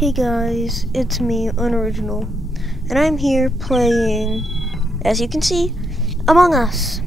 Hey guys, it's me, Unoriginal, and I'm here playing, as you can see, Among Us.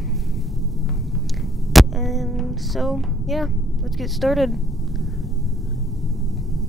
And so, yeah, let's get started.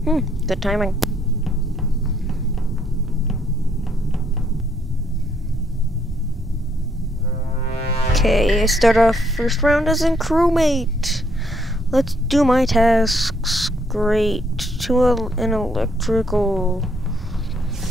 Hmm, good timing. Okay, I start off first round as a crewmate. Let's do my tasks. Great. To a, an electrical.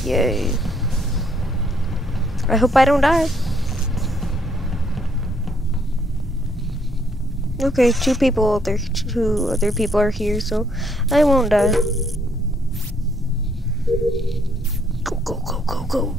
Yay. I hope I don't die. Okay, two people other two other people are here, so I won't die. Go go go go go.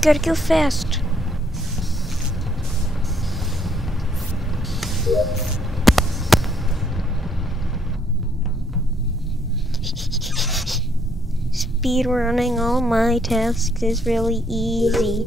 Gotta go fast. Speed running all my tasks is really easy.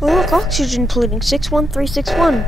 Look, oxygen polluting 61361.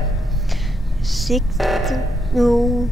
Six, no,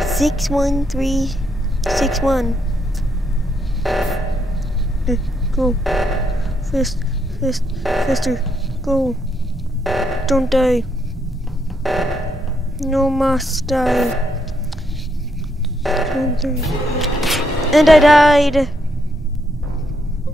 61361. Go. Fist, fist, faster. Go. Don't die. No must die. And I died.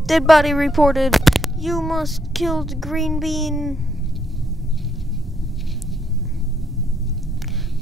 Dead body reported. You must kill the green bean.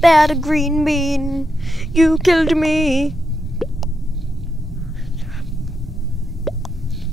Bad green bean. You killed me.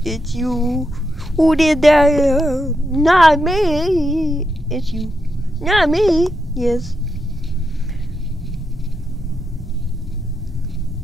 It's you who did that. Not me. It's you. Not me. Yes.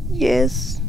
Yes.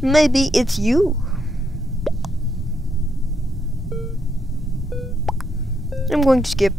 Maybe it's you. I'm going to skip.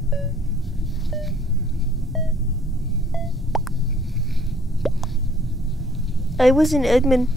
I was in admin.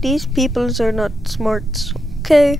These peoples are not smart. Okay.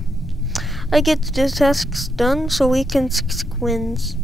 I get the tasks done so we can wins.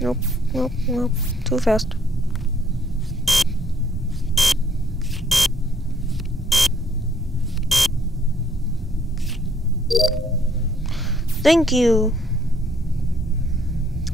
Nope, nope, nope. Too fast. Thank you.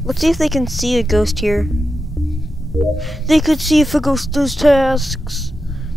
Let's see if they can see a ghost here. They could see if a ghost does tasks.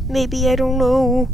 Maybe, I don't know.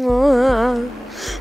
Ah,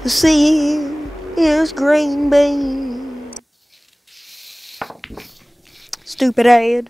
see, is green bean. Stupid ad.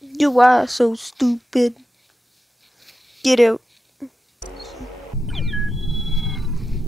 You are so stupid. Get out.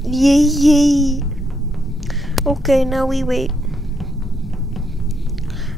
Yay, yay. Okay, now we wait.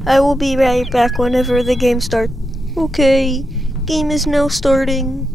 I will be right back whenever the game starts. Okay, game is now starting.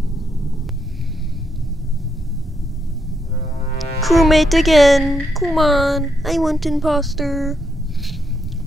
Crewmate again. Come on, I want imposter.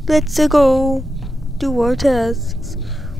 Let's go do our tasks.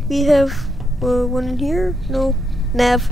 We have uh, one in here? No. Nav.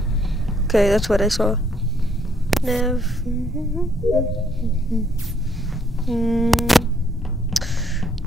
Okay, that's what I saw. Nav. Mm.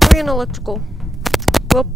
We're in electrical. Whoop.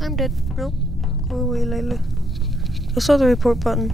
I'm dead. No. Go away, Layla. I saw the report button.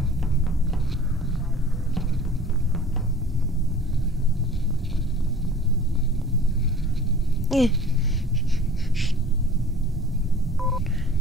Yeah.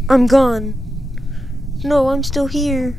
I'm gone. No, I'm still here.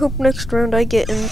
Hope next round I get in.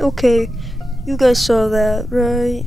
Okay, you guys saw that, right?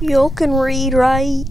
You can read, right?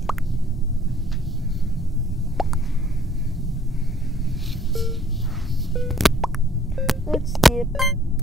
Let's skip.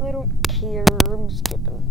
I don't care. I'm skipping.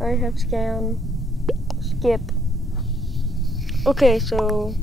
I have scan. Skip. Okay, so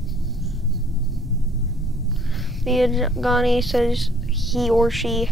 the Agani says he or she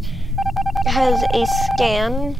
has a scan.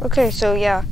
Okay, so yeah,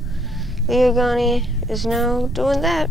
Leogani is now doing that.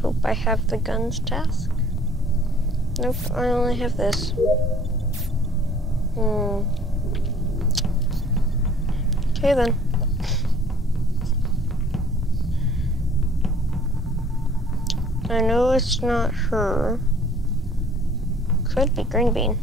Hope I have the guns task. Nope, I only have this. Hmm. Okay then. I know it's not her. Could be green bean.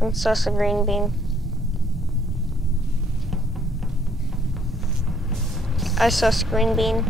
I'm sus a green bean. I sus green bean.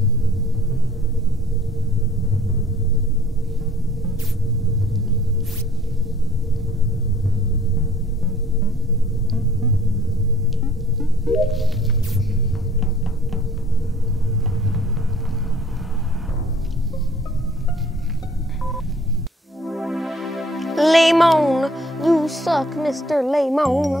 Suck, Mr. Lemon.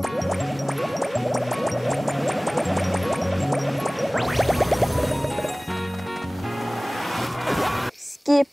Skip.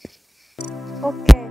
Okay.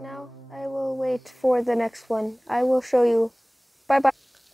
Now I will wait for the next one. I will show you. Bye bye.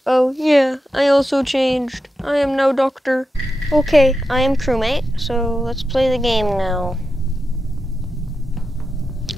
Oh, yeah, I also changed. I am now Doctor. Okay, I am crewmate, so let's play the game now.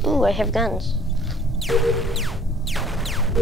Ooh, I have guns. Oh,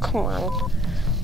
come on.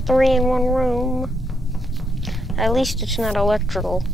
Three in one room. At least it's not electrical.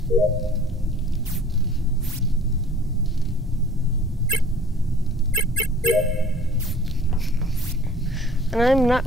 And I'm not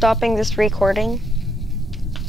stopping this recording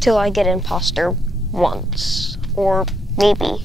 till I get imposter once. Or maybe.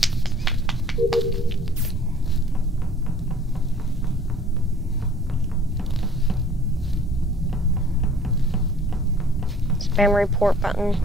Spam report button.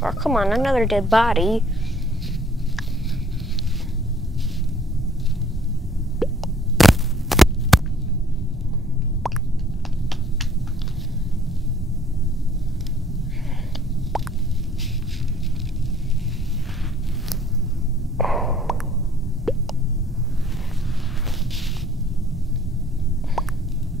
Oh, come on, another dead body.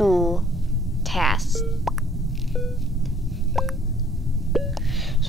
do tasks.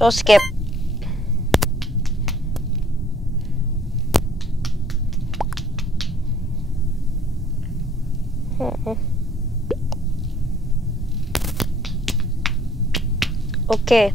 So skip. Hmm. Okay.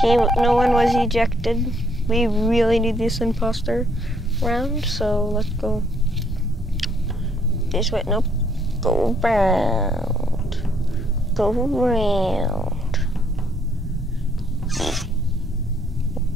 He, no one was ejected. We really need this imposter round, so let's go. This way, nope. Go round. Go round.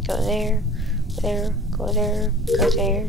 Go there. there, go there, go there.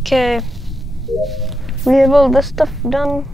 Okay. We have all this stuff done.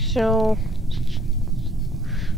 So,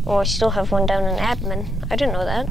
oh, I still have one down in admin. I didn't know that.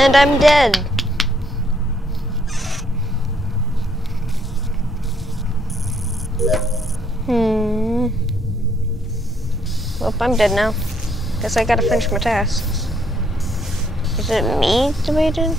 And I'm dead. Hmm. Well, I'm dead now. Guess I gotta finish my tasks. Is it me debating?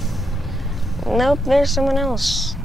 Nope, there's someone else.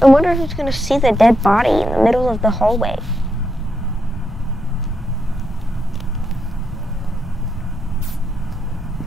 I wonder who's gonna see the dead body in the middle of the hallway.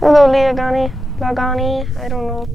Hello, Leogani. Lagani. I don't know.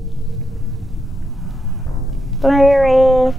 Larry.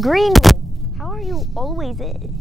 Green. How are you always in?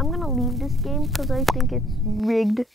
I'm gonna leave this game because I think it's rigged.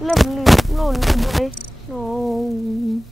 Lovely. No, boy. No.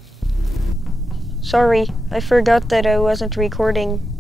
Sorry, I forgot that I wasn't recording.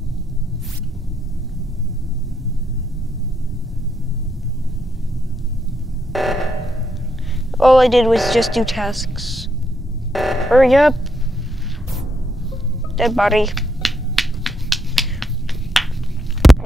All I did was just do tasks. Hurry up. Dead body.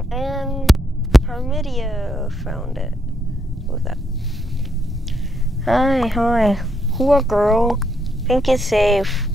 And Parmidia found it. What's that? Hi, hi. Who a girl? Think it's safe.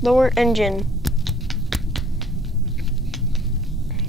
Lower engine.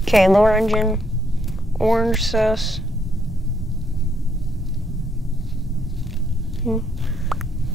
Okay, lower engine. Orange sauce. Hmm.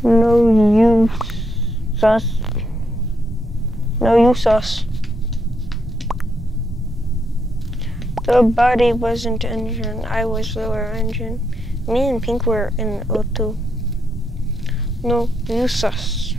No use sauce. No use sauce. The body wasn't engine. I was lower engine. Me and Pink were in O2. No use sauce.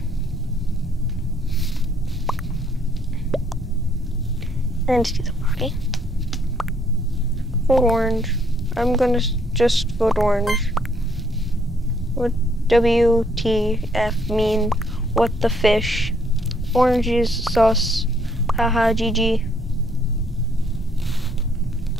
And. Vote orange. I'm gonna just vote orange. What WTF mean? What the fish? Orange is sauce. Haha, GG.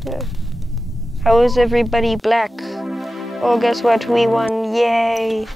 Yeah. How is everybody black? Oh, guess what? We won. Yay.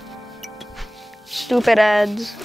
Stupid ads.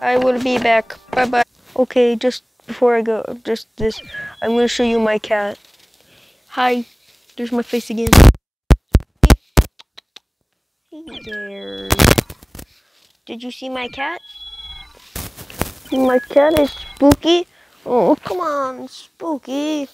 I will be back. Bye bye. Okay, just before I go, just this. I'm gonna show you my cat. Hi. There's my face again. Hey there. Did you see my cat? My cat is spooky. Oh, come on, spooky.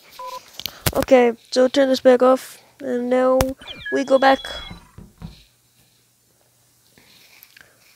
Okay, so turn this back off. And now we go back.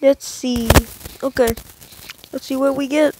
Let's see. Okay. Let's see what we get.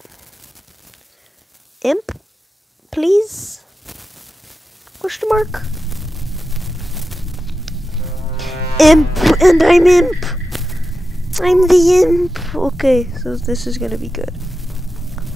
Imp? Please? Question mark? Imp, and I'm imp. I'm the imp. Okay, so this is gonna be good.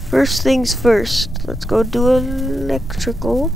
First things first. Let's go do electrical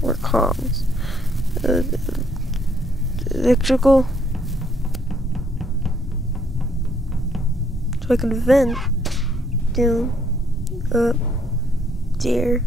or comms. Uh, electrical. So I can vent down, up, there,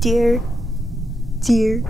there, there,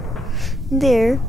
there.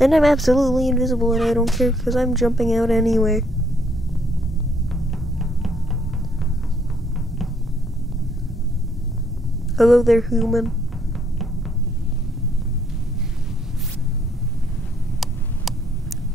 And I'm absolutely invisible and I don't care because I'm jumping out anyway. Hello there, human.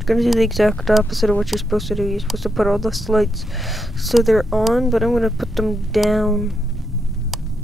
gonna do the exact opposite of what you're supposed to do. You're supposed to put all the lights so they're on, but I'm gonna put them down.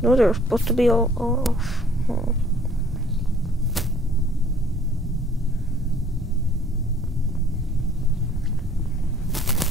No, they're supposed to be all off. Oh.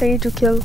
I need to kill.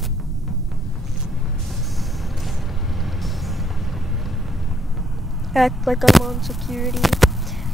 Act like I'm on security.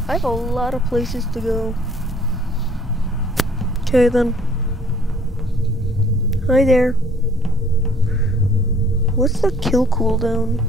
I have a lot of places to go. Okay then. Hi there. What's the kill cooldown?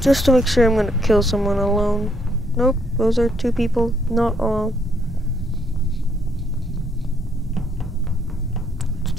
Just to make sure I'm gonna kill someone alone. Nope, those are two people, not alone.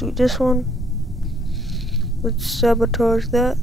Do this one. Let's sabotage that.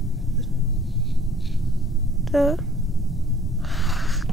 That.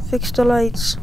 Fix the lights.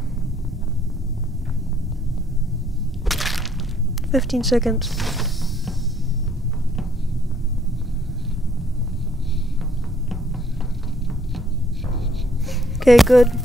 15 seconds. Okay, good.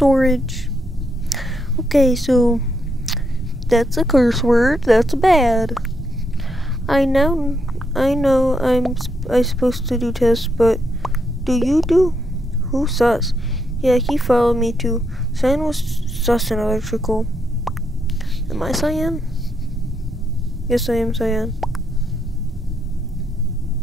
Storage. Okay, so that's a curse word. That's bad. I know, I know I'm I supposed to do tests, but do you do? Who sus? Yeah, he followed me too. Cyan was sus and electrical. Am I cyan? Yes, I am cyan.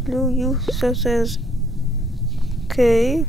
Blue, you sus as. Okay.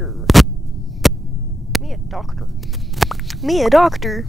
Doctor. Me a doctor. Me a doctor.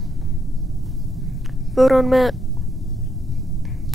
Vote on Matt.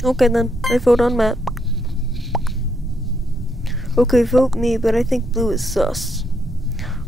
Okay then, I vote on Matt. Okay, vote me, but I think blue is sus.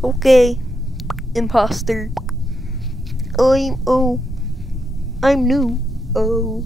Okay, imposter. I'm, oh, I'm new. Oh.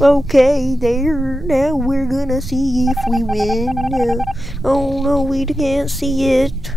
Okay, there. Now we're gonna see if we win. Uh, oh no, we can't see it.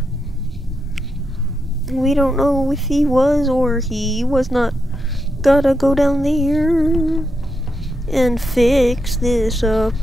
We don't know if he was or he was not. Gotta go down there and fix this up.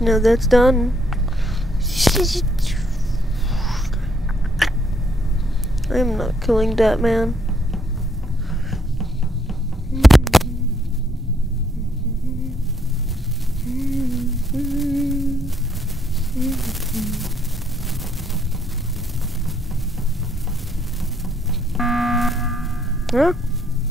No, that's done. I'm not killing that man.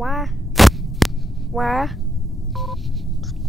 Why? Why?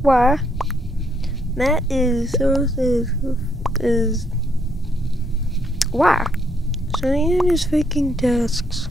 Why? That is so is is why? Cyan is faking tasks.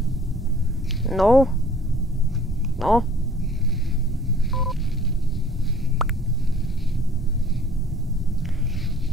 No. No.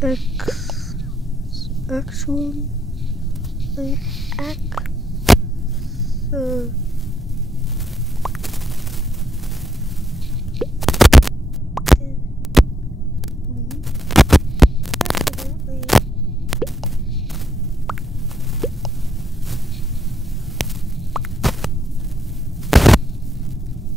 X actually I so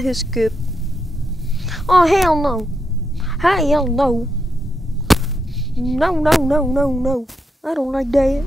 I'm skip. Oh hell no! Hell no! No no no no no! I don't like that.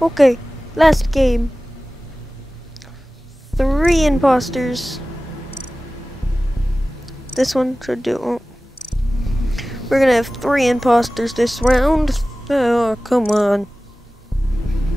Okay, last game. Three imposters. This one should do. Oh. We're gonna have three imposters this round. Oh, come on.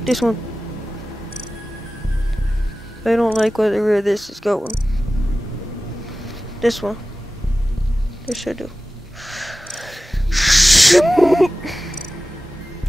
This one. I don't like where this is going. This one. This should do.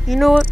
You know what?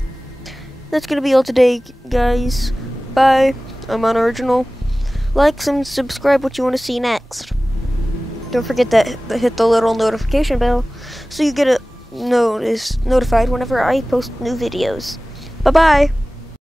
That's gonna be all today, guys. Bye. I'm Unoriginal. Like and subscribe what you want to see next. don't forget to hit the little notification bell so you get a notice notified whenever I post new videos. Bye bye.